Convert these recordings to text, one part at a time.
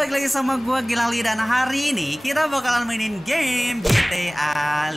balik lagi sama gua Gilali dan hari ini kita bakalan mainin game GTA 5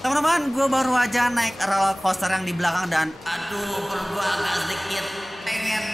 Teman-teman, gue baru aja naik roller coaster yang di belakang dan aduh perut gue agak sedikit pengen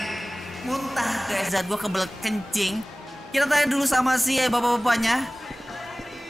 muntah guys dan gue kebelet kencing Kita tanya dulu sama si eh, bapak-bapaknya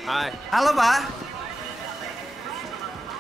Hai. Halo pak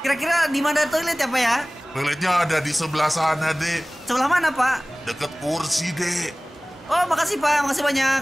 Kira-kira di mana toilet ya pak ya? Toiletnya ada di sebelah sana, Dek. Sebelah mana pak? Deket kursi, Dek. Oh makasih pak, makasih banyak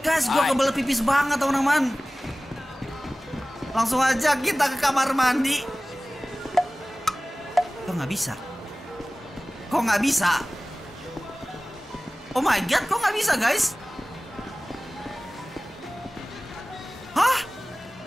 Guys, gue Hai. kebelet pipis banget teman-teman Langsung aja kita ke kamar mandi Kok nggak bisa? Kok nggak bisa? Oh my god, kok nggak bisa guys? Hah?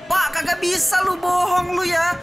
Pak, kagak bisa lu bohong lu ya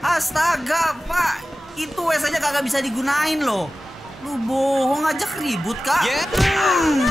Astaga, Pak Itu WC nya kagak bisa digunain loh Lu bohong aja keribut, Kak Yeah. Hmm.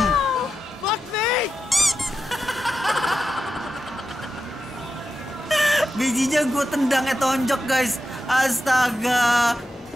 Fuck me! Bijinya gue tendang ya tonjok guys Astaga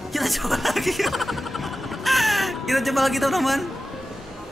Kita coba lagi Kita coba lagi teman-teman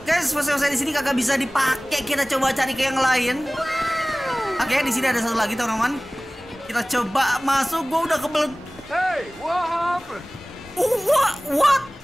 Guys selesai di sini kagak bisa dipakai Kita coba cari ke yang lain Oke di sini ada satu lagi teman-teman Kita coba masuk Gue udah kebelet Hey, what happened? Oh, what? What?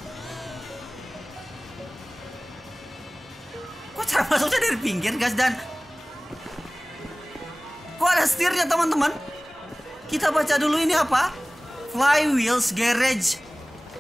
Kok cara masuknya dari pinggir guys? Dan Kok ada setirnya teman-teman? Kita baca dulu ini apa? Flywheels Garage.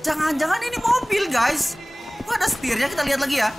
Jangan-jangan ini mobil guys. Kok ada setirnya? Kita lihat lagi ya.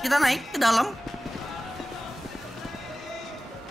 Kita naik ke dalam.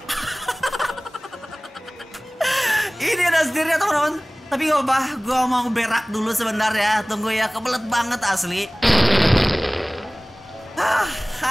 Ini ada setirnya teman-teman. Tapi gak apa Gue mau berak dulu sebentar ya. Tunggu ya. Kebelet banget asli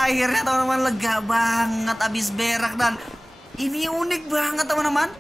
akhirnya teman-teman lega banget abis berak dan ini unik banget teman-teman.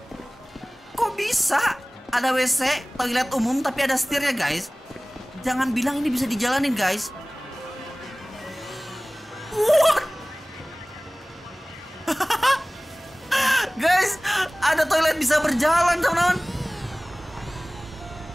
Kok bisa ada WC toilet umum tapi ada setirnya guys? Jangan bilang ini bisa dijalanin guys. What? guys, ada toilet bisa berjalan teman-teman.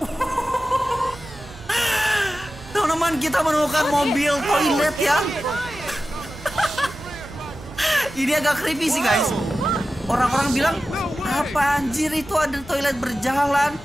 Teman-teman kita menemukan mobil toilet ya. Ini agak creepy sih guys. Orang-orang bilang apa anjir itu ada toilet berjalan.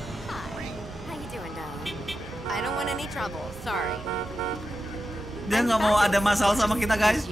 Dia nggak mau ada masalah sama kita guys.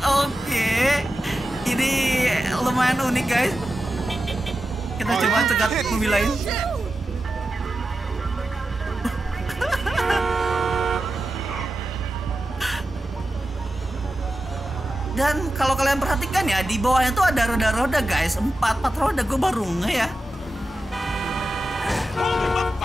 Oke, ini lumayan unik guys. Kita coba cegat mobil lain. Dan kalau kalian perhatikan ya di bawahnya tuh ada roda-roda guys, empat empat roda gue baru nge ya.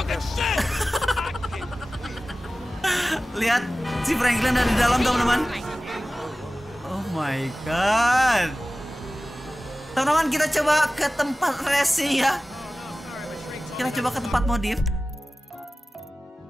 Lihat si Franklin ada di dalam teman-teman. Oh my god. Teman-teman kita coba ke tempat racing ya. Kita coba ke tempat modif.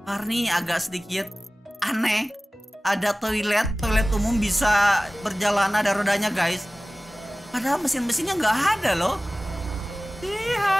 Karena agak sedikit aneh. Ada toilet, toilet umum bisa berjalan ada rodanya guys. Padahal mesin-mesinnya nggak ada loh. Iya.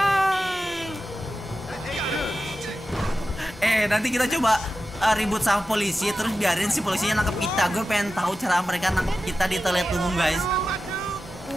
Eh nanti kita coba uh, ribut sama polisi terus biarin si polisinya nangkep kita. Gue pengen tahu cara mereka nangkep kita di toilet umum guys.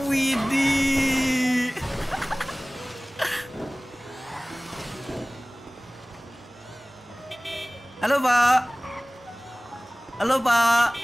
Widih. Halo Pak. Halo Pak.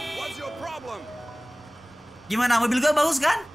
Gimana mobil gue bagus kan?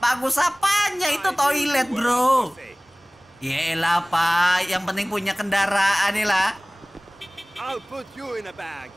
Bagus apanya itu toilet bro. Yelah Pak, yang penting punya kendaraan nih lah. I'll put you in a bag.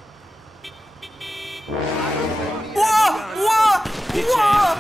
Wah, wah, wah.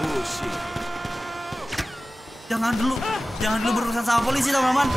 Jangan dulu, jangan dulu berurusan sama polisi teman-teman.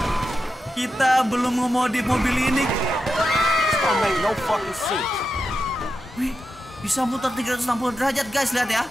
Kita belum ngemodif mobil ini. No fucking sense. Wih, bisa muter 360 derajat guys, lihat ya.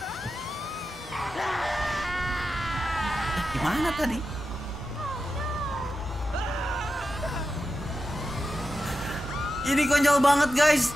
Eh, gimana tadi? Ini konyol banget guys.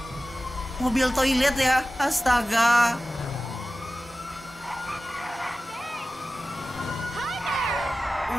Mobil toilet ya, astaga.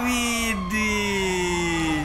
Widih.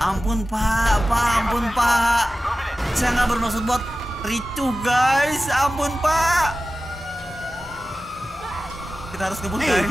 Ampun pak, pak, ampun pak. Saya nggak bermaksud buat Ricuh guys, ampun pak. Kita harus Man, guys.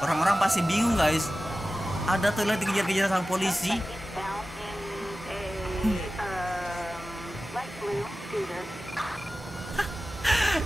Orang-orang pasti bingung guys. Ada toilet dikejar-kejar sama polisi.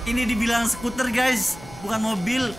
Ini dibilang skuter guys, bukan mobil.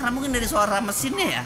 Karena mungkin dari suara mesinnya ya.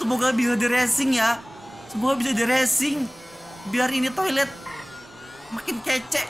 Semoga bisa di racing ya. Semoga bisa di racing. Biar ini toilet makin kece.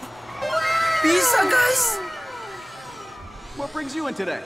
Bisa guys. What brings you in today?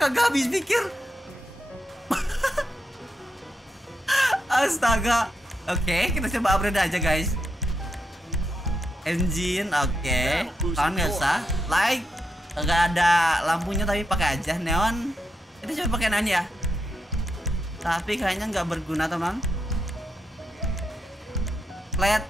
Kagak habis pikir. Astaga. Oke, kita coba upgrade aja guys. Engine, oke. Tahun biasa. Light, nggak ada lampunya tapi pakai aja neon. Kita coba pakai neon ya. Tapi kayaknya nggak berguna teman. LED,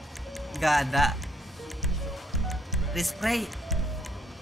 nggak ada. Display,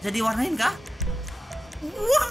jadi warnain kah? Wah,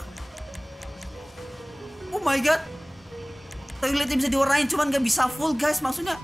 Oh my god. Toiletnya bisa diwarnain cuman gak bisa full guys maksudnya.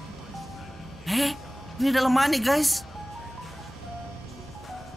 Eh, ini dalam mana guys?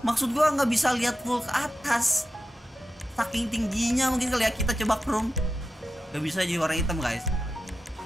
Maksud gua nggak bisa lihat full ke atas. Saking tingginya mungkin kali ya kita coba chrome. Gak bisa jadi warna hitam guys.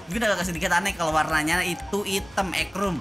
Mungkin agak sedikit aneh kalau warnanya itu hitam ekrum.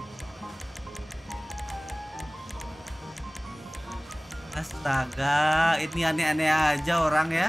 Astaga, ini aneh-aneh aja orang ya.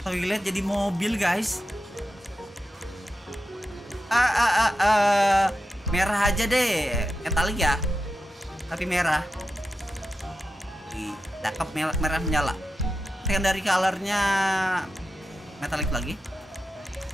Toilet jadi mobil guys. Ah, ah, ah, ah. merah aja deh. Metalik ya. Tapi merah. Cakep merah menyala. Secondary colornya metalik lagi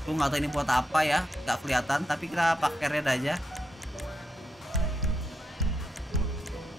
gue nggak tahu ini buat apa ya nggak kelihatan tapi kita pakai red aja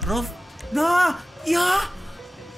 roof nah ya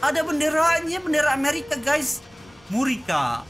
ada benderanya bendera Amerika guys Murika,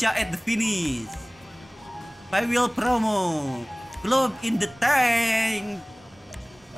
at the finish. Five wheel promo. Globe in the tank.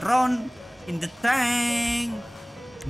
Ron in the tank.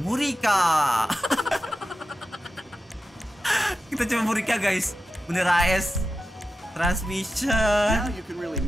Murika. Kita coba Murika guys. Bendera AS. Transmission.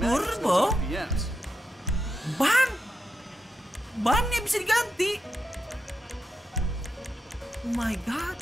Turbo? RPMs. Ban. Bannya bisa diganti. Oh my god.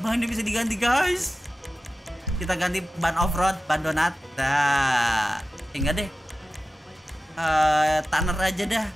Bannya bisa diganti guys. Kita ganti ban off-road, ban donat. Nah, eh, enggak deh. Eh, tanner aja dah.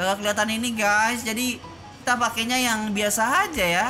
Kalau kelihatan ini guys, jadi kita pakainya yang biasa aja ya.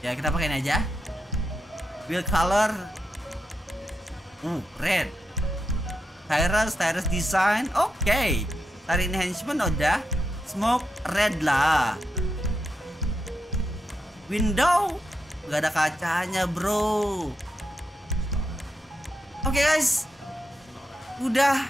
Ya kita pakein aja. Wheel color. Uh, red. Tires, tires design. Oke. Tire enhancement udah. Smoke red lah. Window. Gak ada kacanya bro. Oke guys. Udah.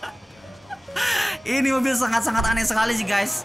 Ini mobil sangat-sangat aneh sekali sih guys.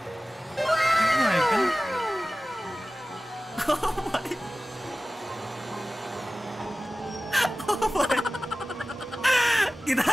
Kita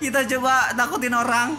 kita coba takutin orang.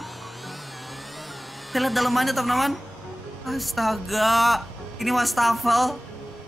Kita lihat dalamannya teman-teman. Astaga, ini wastafel.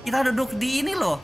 Kita duduk di ini loh.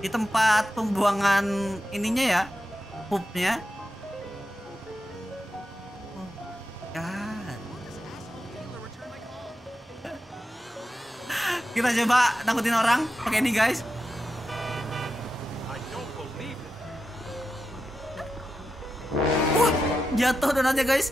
Di tempat pembuangan ininya ya, pupnya. Kita coba takutin orang pakai ini guys. Wah, jatuh donatnya guys.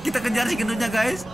Kita kejar si gendutnya guys.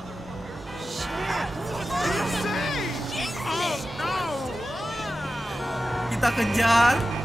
Kita kejar.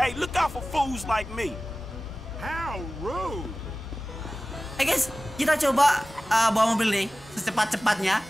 Hey, look out for fools like me. How rude! Eh guys, kita coba uh, bawa mobil nih secepat-cepatnya.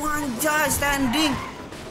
Wanjay, standing.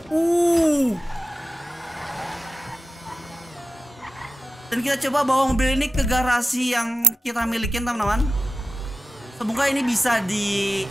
Uh. Dan kita coba bawa mobil ini ke garasi yang kita milikin teman-teman. Semoga ini bisa di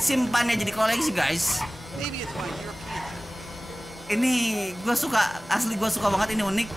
simpan ya jadi koleksi guys. Ini gue suka asli gue suka banget ini unik.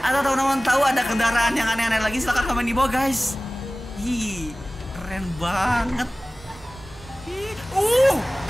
Atau teman-teman tahu ada kendaraan yang aneh-aneh lagi silahkan komen di bawah guys. Ih, keren banget. Ih, uh.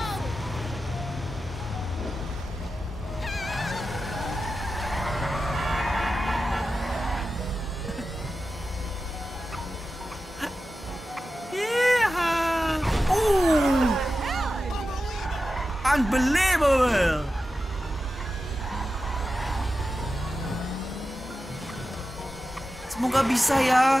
Semoga bisa ya.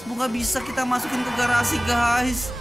Semoga bisa kita masukin ke garasi, guys.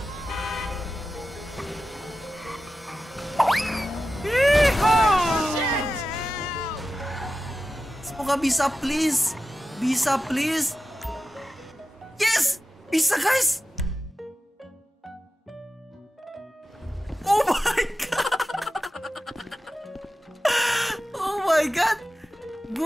Semoga bisa, please. Bisa, please. Yes! Bisa, guys.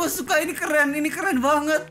Suka ini keren, ini keren banget.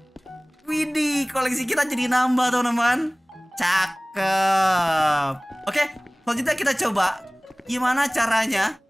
Widih, koleksi kita jadi nambah teman-teman. Cakep. Oke, selanjutnya kita coba gimana caranya.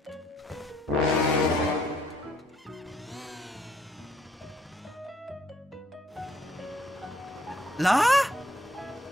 Lah?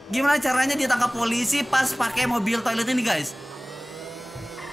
Gimana caranya ditangkap polisi pas pakai mobil toilet ini, guys?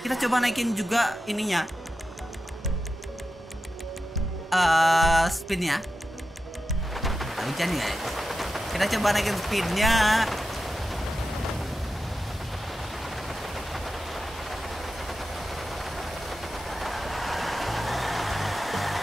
Kita coba naikin juga ininya. Eh, speednya. Nah, hujan guys. Kita coba naikin speednya.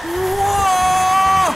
Wow!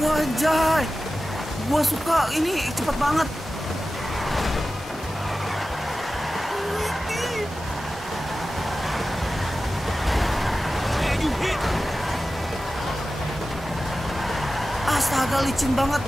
Wajay! Gua suka ini cepet banget. Astaga licin banget.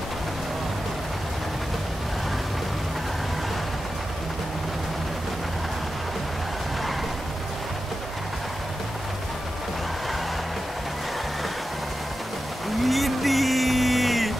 Widih.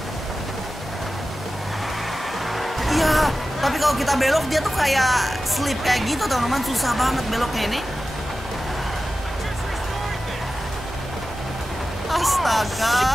Iya, tapi kalau kita belok dia tuh kayak slip kayak gitu teman-teman susah banget beloknya ini. Astaga.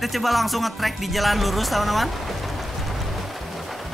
Kita coba langsung nge-track di jalan lurus teman-teman.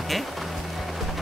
Oke.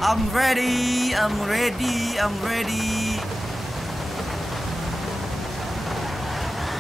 I'm ready, I'm ready, I'm ready.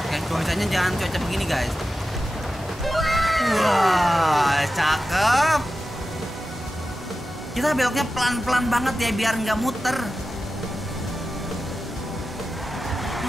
Oke, cuacanya jangan cuaca begini guys. Wah, cakep. Kita beloknya pelan-pelan banget ya biar nggak muter.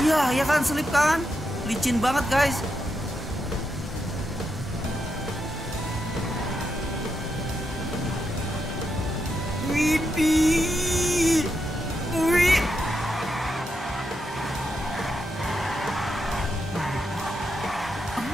Iya, ya kan selip kan? Licin banget guys. Oh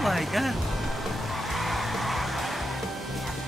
my god.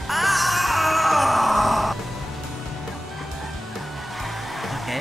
Ah. Oke.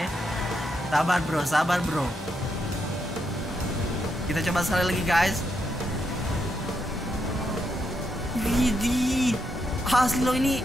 Sabar bro, sabar bro. Kita coba sekali lagi guys. Widih. Asli lo ini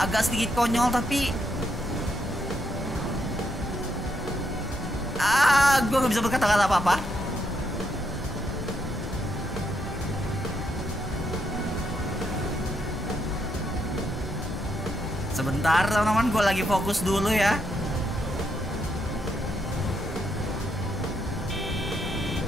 agak sedikit konyol tapi Ah, gue gak bisa berkata-kata apa-apa. Sebentar teman-teman, gue lagi fokus dulu ya.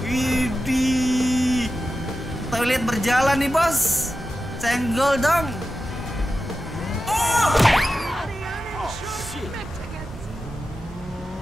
Widih. Toilet berjalan nih bos. Senggol dong. Oh.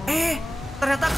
Eh, ternyata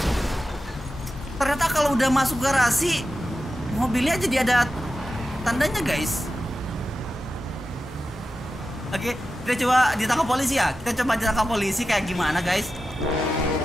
ternyata kalau udah masuk garasi mobilnya jadi ada tandanya guys. Oke, kita coba ditangkap polisi ya. Kita coba ditangkap polisi kayak gimana guys?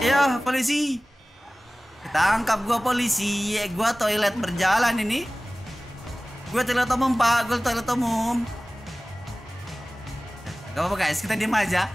Ya polisi. Tangkap gua polisi. Gua toilet berjalan ini. Gua toilet umum pak. Gua toilet umum. Gak apa-apa guys, kita diem aja.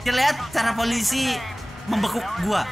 Kita lihat cara polisi membekuk gua.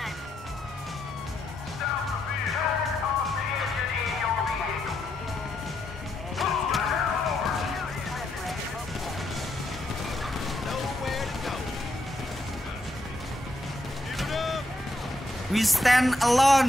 We stand alone.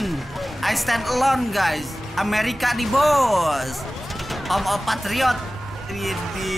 I stand alone, guys. Amerika di bos. Home of Patriot. Ini.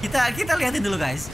Kita kita liatin dulu, guys.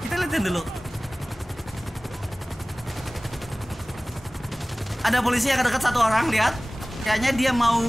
Kita liatin dulu. Ada polisi yang dekat satu orang, lihat. Kayaknya dia mau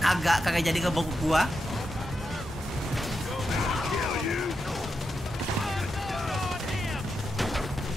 kagak kagak jadi kebokuk gua.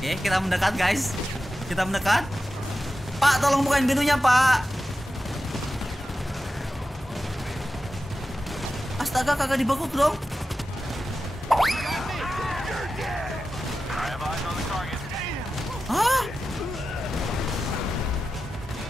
Oke, kita mendekat, guys. Kita mendekat. Pak, tolong bukain pintunya, Pak. Astaga, kagak dibekuk dong.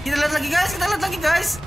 Kita lihat lagi guys, kita lihat lagi guys.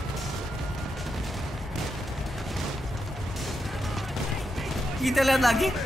Kita lihat lagi.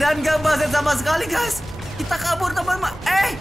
Dan gak baset sama sekali guys. Kita kabur teman-teman. Eh.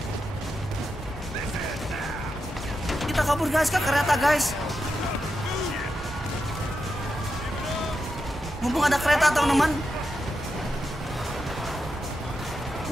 Kita kabur guys ke kereta guys. Mumpung ada kereta teman-teman.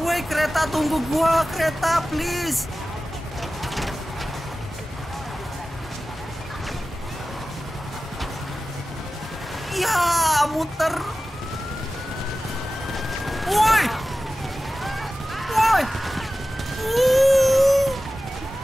Woi kereta tunggu gua kereta please. Ya muter. Woi. Woi. Uh,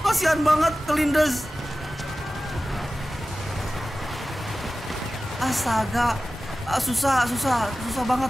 kasihan banget kelindes. Astaga, Ah, susah, susah, susah banget.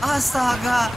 Astaga.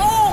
Oh.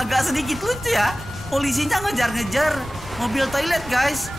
Agak sedikit lucu ya. Polisinya ngejar-ngejar mobil toilet, guys.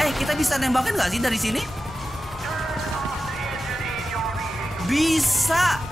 Eh, kita bisa nembakin nggak sih dari sini? Bisa.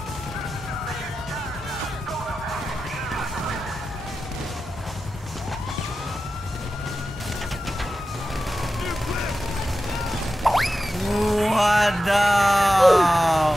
Wadaw.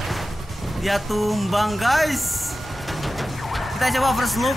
Dia tumbang, guys. Kita coba first look.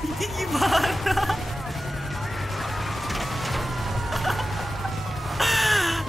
Ini gimana?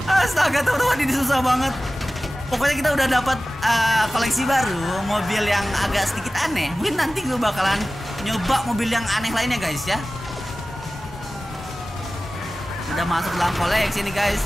Astaga, teman-teman ini susah banget. Pokoknya kita udah dapat uh, koleksi baru, mobil yang agak sedikit aneh. Mungkin nanti gue bakalan nyoba mobil yang aneh lainnya, guys ya. Udah masuk dalam koleksi nih, guys.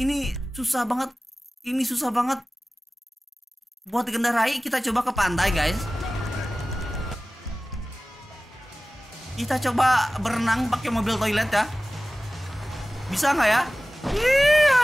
Ini susah banget. Ini susah banget. Buat dikendarai, kita coba ke pantai, guys. Kita coba berenang pakai mobil toilet ya. Bisa nggak ya? Iya.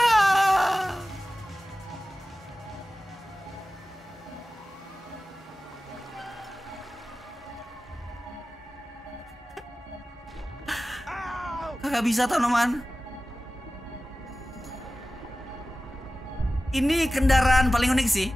Kagak bisa teman-teman. Ini kendaraan paling unik sih.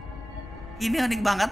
Ini unik banget.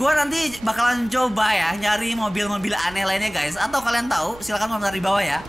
Gua nanti bakalan coba ya nyari mobil-mobil aneh lainnya guys. Atau kalian tahu silahkan komentar di bawah ya.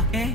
Oke.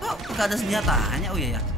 Kok gak ada senjatanya? Oh iya ya.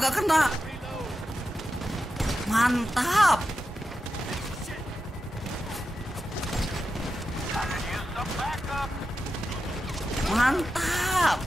Wah, gak kena. Mantap. Mantap.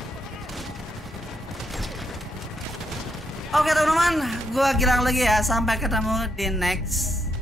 Oke teman-teman, gua girang lagi ya. Sampai ketemu di next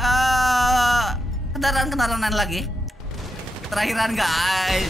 eh kendaraan-kendaraan lagi. Terakhiran guys.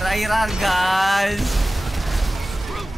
Terakhiran guys.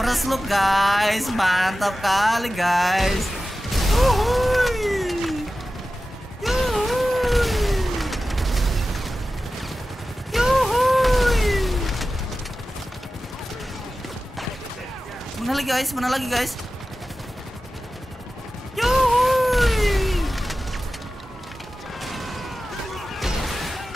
Look guys, mantap kali guys. Yuhui. Yuhui. Yuhui. Mana lagi guys? Mana lagi guys?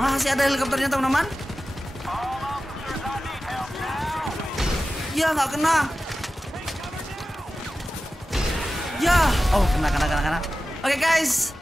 Masih ada helikopternya teman-teman? Ya nggak kena. Ya, oh kena kena kena kena. Oke guys,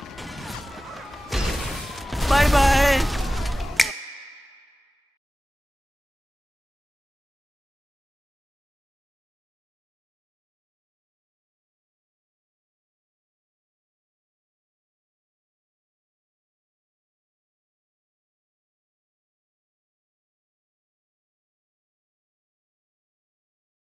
bye bye.